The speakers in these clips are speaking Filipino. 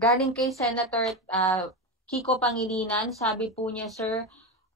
galing kay Senator uh, Kiko Pangilinan, sabi po niya, sir,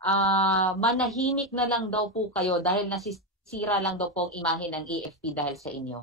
uh, manahimik na lang daw po kayo dahil nasisira lang daw po ang imahe ng AFP dahil sa inyo.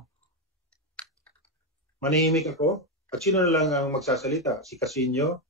Manahimik ako? At sino na lang ang magsasalita? Si Casino?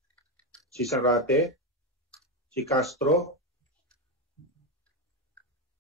Si Sarate? Si Castro?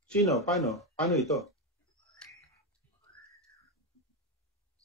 Sino? Paano? Paano ito?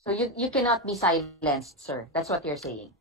So you, you cannot be silenced, sir. That's what you're saying.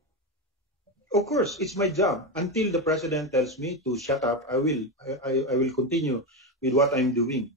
Of course, it's my job. Until the president tells me to shut up, I will. I, I, I will continue with what I'm doing.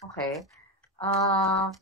Okay. Uh,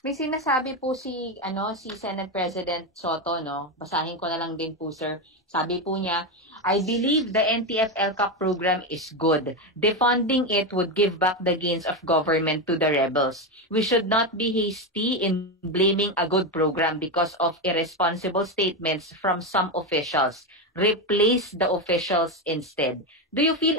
may sinasabi po si ano si Senate President Soto no. Basahin ko na lang din po sir. Sabi po niya, I believe the NTF LCAP program is good. Defunding it would give back the gains of government to the rebels. We should not be hasty in blaming a good program because of irresponsible statements from some officials. Replace the officials instead. Do you feel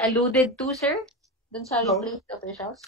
alluded to, sir? Dun sa No. replace officials?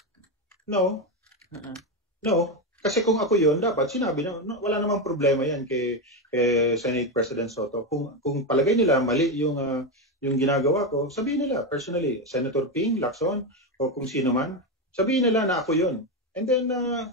No. Mm-mm. No. Kasi kung ako yun, dapat sinabi na, no, wala namang problema yan kay, kay Senate President Soto. Kung, kung palagay nila mali yung, ah, yung ginagawa ko, sabihin nila personally, Senator Ping, Lacson, o kung sino man, sabihin nila na ako yun. And then, uh,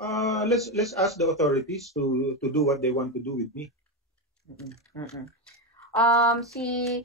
uh, let's let's ask the authorities to to do what they want to do with me. Mm-mm. Mm-mm. Um, si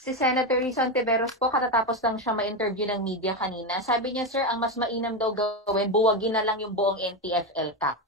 si Senator Rizon Tiveros po, katatapos lang siya ma-interview ng media kanina. Sabi niya, sir, ang mas mainam daw gawin, buwagin na lang yung buong NTF LCAC.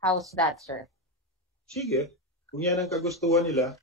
How's that, sir? Sige, kung yan ang kagustuhan nila,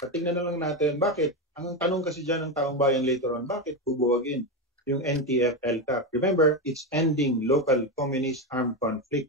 patingnan na lang natin bakit. Ang tanong kasi dyan ng taong bayan later on, bakit bubuwagin yung NTF LCAP? Remember, it's ending local communist armed conflict.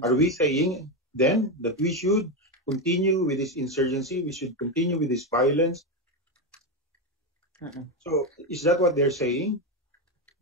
Are we saying then that we should continue with this insurgency? We should continue with this violence? Mm-mm. So, is that what they're saying?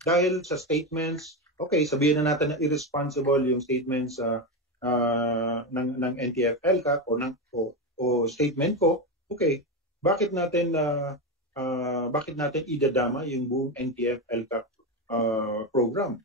Dahil sa statements, okay, sabihin na natin na irresponsible yung statements uh, uh, ng, ng NTF LCAP o, ng, o, o statement ko, okay, bakit natin uh, uh, bakit natin idadama yung buong NTF LCAP uh, program?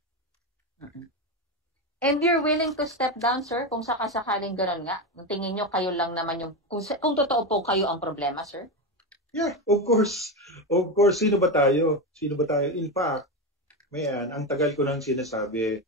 Mm-mm. And you're willing to step down, sir, kung sakasakaling gano'n nga? Tingin nyo kayo lang naman yung, kung, kung totoo po kayo ang problema, sir? Yeah, of course. Of course, sino ba tayo? Sino ba tayo? In fact, mayan, ang tagal ko nang sinasabi,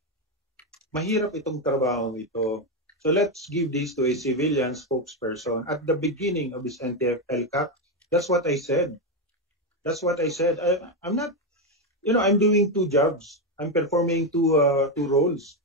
mahirap itong trabaho ito. So let's give this to a civilian spokesperson. At the beginning of this NTF LCAP, that's what I said. That's what I said. I, I'm not, you know, I'm doing two jobs. I'm performing two uh, two roles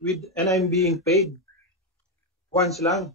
with and I'm being paid once lang.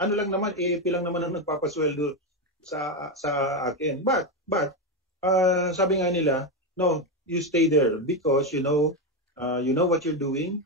Ano lang naman, AFP lang naman ang nagpapasweldo sa sa akin. But but uh, sabi nga nila, no, you stay there because you know uh, you know what you're doing.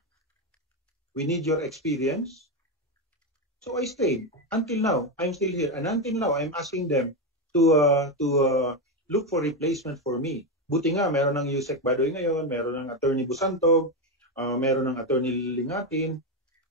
We need your experience. So I stayed until now. I'm still here, and until now, I'm asking them to uh, to uh, look for replacement for me. Buti nga, meron ng Yusek Badoy ngayon, meron ng Attorney Busantog, uh, meron ng Attorney Lingatin,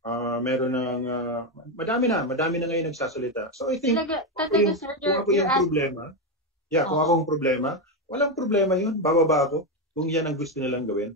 uh, meron ng uh, madami na, madami na ngayon nagsasalita. So I think Talaga, kung talaga, yung, sir, kung ako yung problema, yeah, kung Oo. ako ang problema, walang problema yun. Bababa ako kung yan ang gusto nilang gawin.